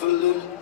buffalo.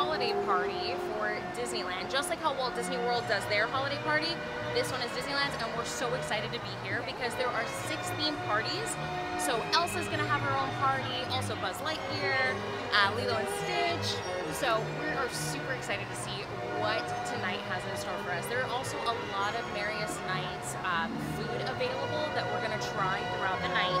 Party, also Buzz Lightyear, uh, Lilo and Stitch. So we are super excited to see what tonight has in store for us. There are also a lot of Merriest Nites um, food available that we're gonna try throughout the night.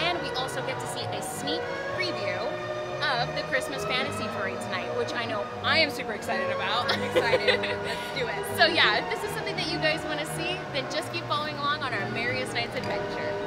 And we also get to see a sneak preview of the Christmas Fantasy Parade tonight, which I know I am super excited about. I'm excited. Let's do it. So yeah, if this is something that you guys want to see, then just keep following along on our Merriest Nites adventure.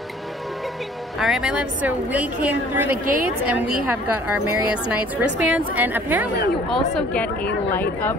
All right, my love. So we came through the gates and we have got our Merriest Nites wristbands, and apparently you also get a light up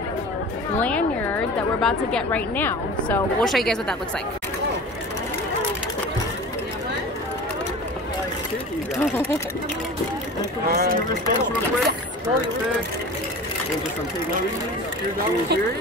lanyard that we're about to get right now. So we'll show you guys what that looks like.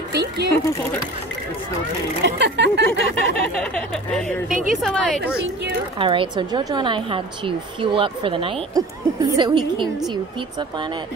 Thank you. Thank you so much. Thank you. All right, so Jojo and I had to fuel up for the night, so we came to Pizza Planet,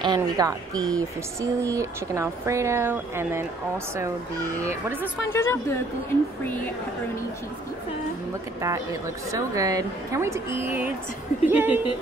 and we got the fusilli chicken alfredo, and then also the what is this one, Jojo? the gluten-free pepperoni cheese pizza. Look at that, it looks so good. Can't wait to eat. Yay!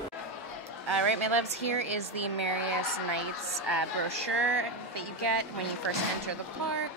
All right, my loves, here is the Merriest Nites uh, brochure that you get when you first enter the park.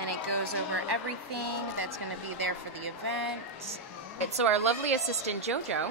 And it goes over everything that's going to be there for the event. So our lovely assistant JoJo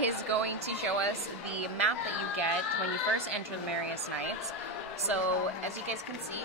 is going to show us the map that you get when you first enter the Merriest Nites. So as you guys can see,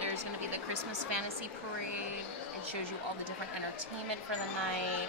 there's going to be the Christmas Fantasy Parade. It shows you all the different entertainment for the night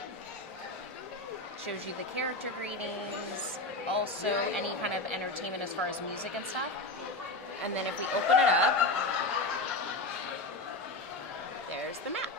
shows you the character greetings, also any kind of entertainment as far as music and stuff. And then if we open it up, the map.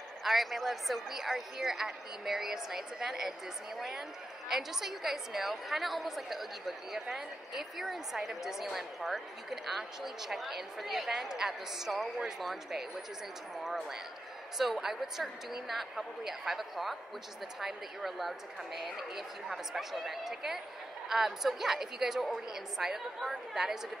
All right, my love. So we are here at the Merriest Nites event at Disneyland. And just so you guys know, kind of almost like the Oogie Boogie event, if you're inside of Disneyland Park, you can actually check in for the event at the Star Wars Launch Bay, which is in Tomorrowland. So I would start doing that probably at 5 o'clock, which is the time that you're allowed to come in if you have a special event ticket. Um, so yeah, if you guys are already inside of the park, that is a good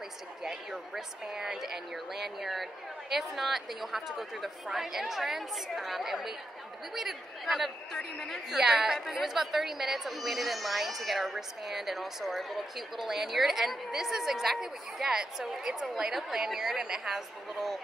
place to get your wristband and your lanyard. If not, then you'll have to go through the front entrance um, and wait. We waited kind of 30 minutes yeah, it was about 30 minutes that we waited in line to get our wristband and also our little cute little lanyard. And this is exactly what you get. So it's a light up lanyard and it has the little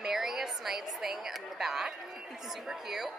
Merriest Nites thing on the back. It's Super cute.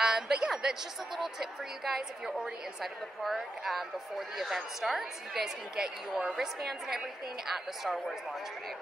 Um, but yeah, that's just a little tip for you guys if you're already inside of the park um, before the event starts. You guys can get your wristbands and everything at the Star Wars launch bay.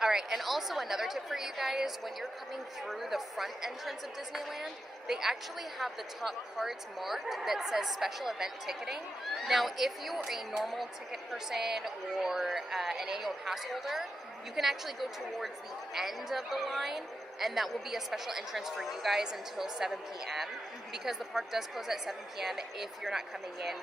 All right, and also another tip for you guys when you're coming through the front entrance of Disneyland, they actually have the top cards marked that says special event ticketing. Now, if you're a normal ticket person or uh, an annual pass holder, you can actually go towards the end of the line, and that will be a special entrance for you guys until 7 p.m. because the park does close at 7 p.m. if you're not coming in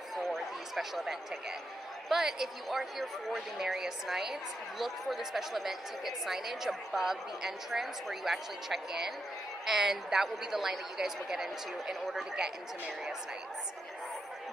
for the special event ticket. But if you are here for the Merriest Nites, look for the special event ticket signage above the entrance where you actually check in, and that will be the line that you guys will get into in order to get into Merriest Nites.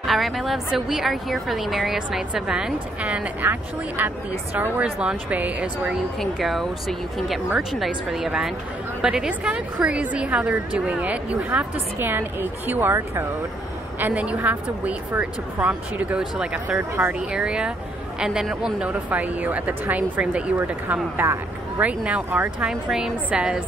All right, my love. So we are here for the Merriest Nites event, and actually at the Star Wars launch bay is where you can go so you can get merchandise for the event. But it is kind of crazy how they're doing it. You have to scan a QR code, and then you have to wait for it to prompt you to go to like a third party area and then it will notify you at the time frame that you were to come back. Right now our time frame says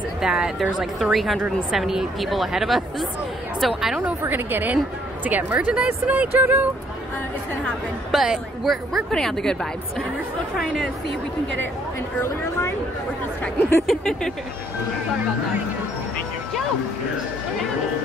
that there's like 378 people ahead of us. So I don't know if we're going to get in to get merchandise tonight, Jojo. Uh, it's going to happen. But really. we're, we're putting out the good vibes. And we're still trying to see if we can get it an earlier line. We're just checking. Sorry about that. Thank you. Joe.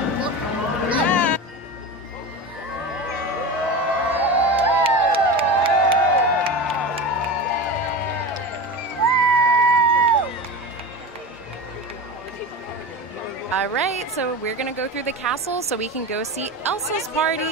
so we're gonna go through the castle so we can go see Elsa's party.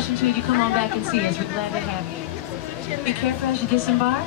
much until you come on back and see us. We're glad to have you. Be careful as you disembark.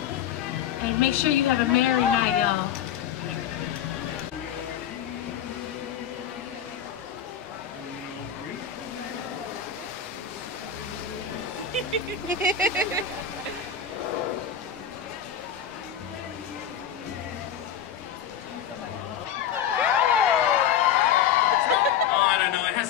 And make sure you have a merry night, y'all.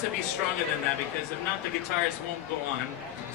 to be stronger than that because if not, the guitars won't go on.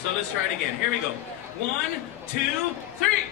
So let's try it again. Here we go. One, two, three.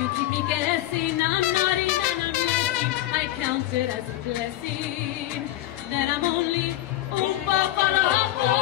You keep me guessing, I'm not even a blessing. I count it as a blessing that I'm only un poco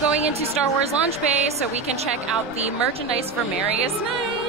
going into Star Wars Launch Bay so we can check out the merchandise for Merriest Nites.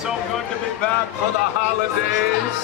So good to be back for the holidays.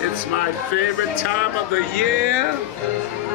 It's my favorite time of the year.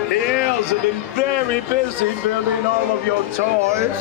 The elves have been very busy building all of your toys.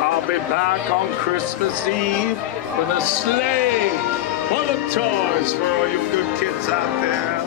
I'll be back on Christmas Eve with a sleigh full of toys for all you good kids out there.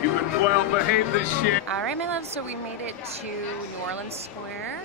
You've been well behaved this year. All right, my love. So we made it to New Orleans Square,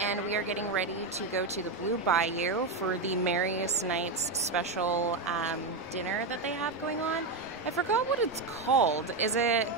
and we are getting ready to go to the Blue Bayou for the Merriest Nites special um, dinner that they have going on. I forgot what it's called. Is it?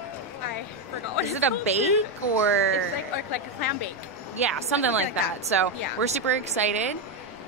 I forgot what Is it a called. bake or? It's like or like a clam bake. Yeah, something like, like that. that. So Yeah. we're super excited,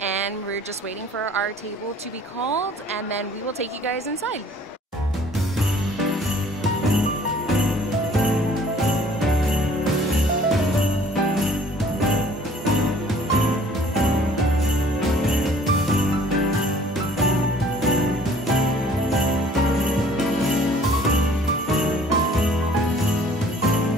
and we're just waiting for our table to be called, and then we will take you guys inside.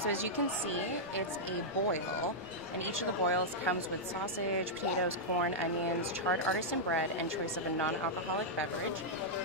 So as you can see, it's a boil, and each of the boils comes with sausage, potatoes, corn, onions, charred artisan bread, and choice of a non-alcoholic beverage.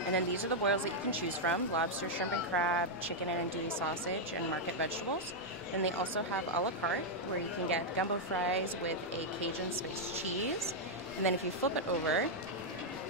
And then these are the boils that you can choose from: lobster, shrimp and crab, chicken and andouille sausage, and market vegetables. Then they also have a la carte, where you can get gumbo fries with a Cajun spiced cheese. And then if you flip it over,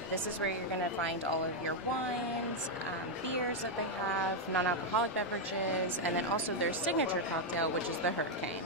this is where you're gonna find all of your wines, um, beers that they have, non-alcoholic beverages, and then also their signature cocktail, which is the Hurricane.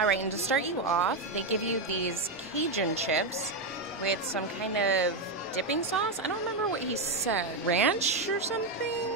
All right, and to start you off, they give you these Cajun chips with some kind of dipping sauce. I don't remember what he said. Ranch or something?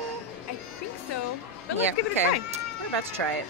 I think so. But let's give it okay. a try. We're about to try it.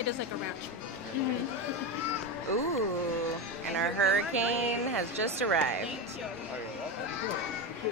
It is like a ranch. Ooh, and our hurricane has just arrived.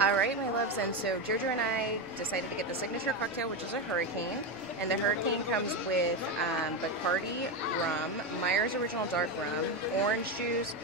All right, my loves, and so Jojo and I decided to get the signature cocktail, which is a hurricane, and the hurricane comes with um, Bacardi rum, Myers Original Dark Rum, orange juice,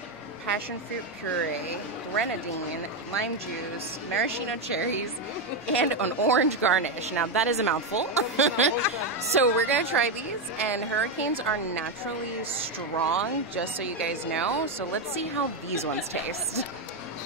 passion fruit puree, grenadine, lime juice, maraschino cherries, and an orange garnish. Now that is a mouthful. so we're gonna try these, and hurricanes are naturally strong, just so you guys know. So let's see how these ones taste.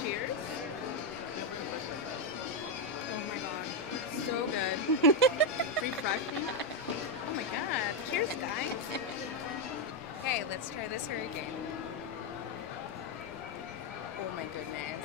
Cheers. Oh my god. So good. Refreshing. Oh my god. Cheers, guys. Okay, let's try this hurricane. Oh my goodness.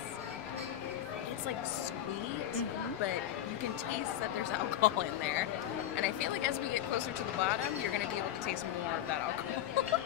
It's like sweet, mm-hmm. but you can taste that there's alcohol in there. And I feel like as we get closer to the bottom, you're gonna be able to taste more of that alcohol.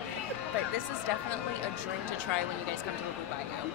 but this is definitely a drink to try when you guys come to the Blue Bayou.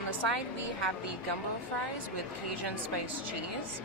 On the side, we have the gumbo fries with Cajun spice cheese.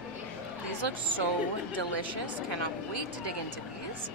These look so delicious. Cannot wait to dig into these.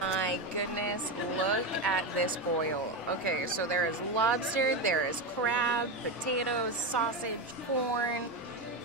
My goodness, look at this boil. Okay, so there is lobster, there is crab, potatoes, sausage, corn.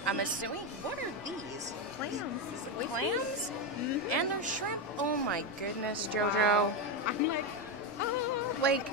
I'm assuming, what are these? Clams. Clams? And there's shrimp. Oh my goodness, JoJo. Wow. I'm like, oh. Like,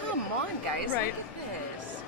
come on, guys. Right. Look at this.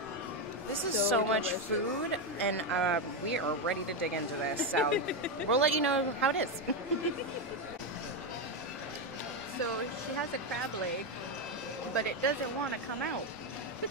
This is So so, much food, and uh, we are ready to dig into this. So we'll let you know how it is. So she has a crab leg, but it doesn't want to come out.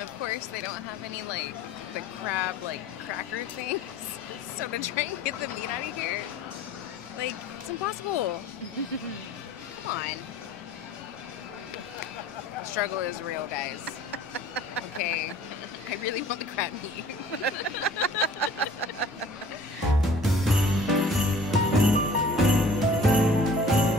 Of course, they don't have any like the crab like cracker things. So to try and get the meat out of here, like it's impossible. Come on. The struggle is real, guys. Okay, I really want the crab meat.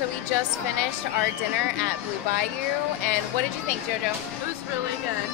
Right, so we just finished our dinner at Blue Bayou, and what did you think, JoJo? It was really good.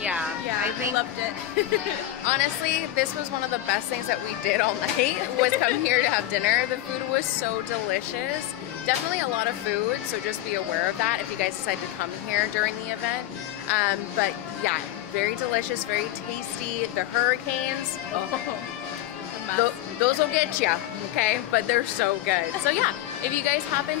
Yeah, Yeah, I think loved it. honestly, this was one of the best things that we did all night was come here to have dinner. The food was so delicious. Definitely a lot of food, so just be aware of that if you guys decide to come here during the event. Um, but yeah, very delicious, very tasty. The hurricanes, Th- those will get you, okay? But they're so good. So yeah, if you guys happen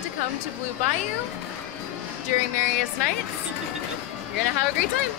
to come to Blue Bayou during Merriest Nites, you're gonna have a great time.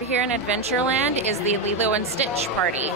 Here in Adventureland is the Lilo and Stitch party.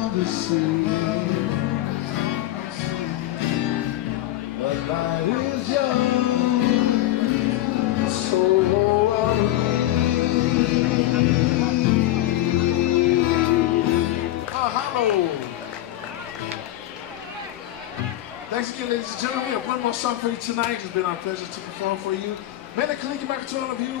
Thanks again, ladies and gentlemen. We have one more song for you tonight. It's been our pleasure to perform for you. Kaliki back to all of you.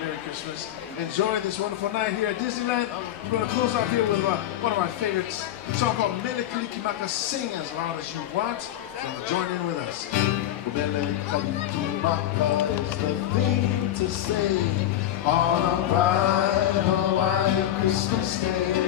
Merry Christmas. Enjoy this wonderful night here at Disneyland. We're going to close out here with uh, one of my favorites. A song called Mele Kalikimaka. Sing as loud as you want. So join in with us. Mele Kalikimaka is the thing to say on a bright Hawaiian Christmas day.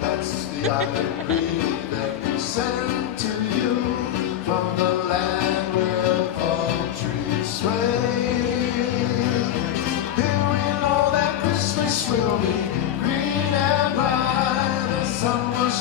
That's the island that we send to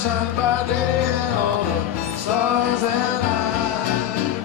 sunshine by day and all the stars and I.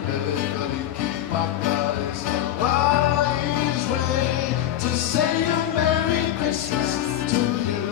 Everybody keep my body somebody's way to say a Merry Christmas to you.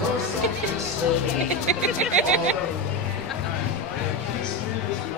For such a sudden,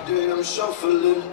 doing I'm shuffling.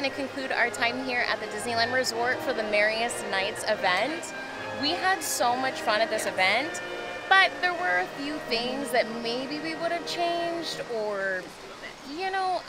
Going to conclude our time here at the Disneyland Resort for the Merriest Nites event. We had so much fun at this event, but there were a few things that maybe we would have changed or, you know,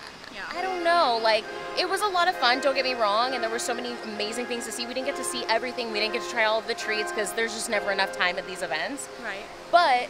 I don't know. Like, it was a lot of fun, don't get me wrong, and there were so many amazing things to see. We didn't get to see everything, we didn't get to try all of the treats because there's just never enough time at these events. Right. But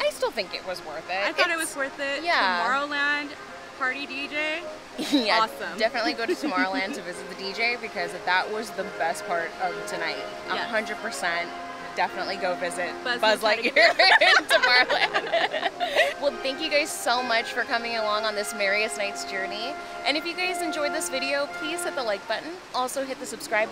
I still think it was worth it. I thought it was worth it. yeah. Tomorrowland, party DJ. yeah, Awesome. definitely go to Tomorrowland to visit the DJ because that was the best part of tonight. Yes. hundred percent. Definitely go visit Buzz Buzz, Lightyear. Lightyear in Tomorrowland. well, thank you guys so much for coming along on this Merriest Nites journey. And if you guys enjoyed this video, please hit the like button. Also hit the subscribe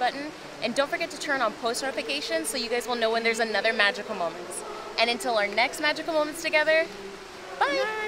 button. And don't forget to turn on post notifications so you guys will know when there's another magical moments. And until our next magical moments together, bye.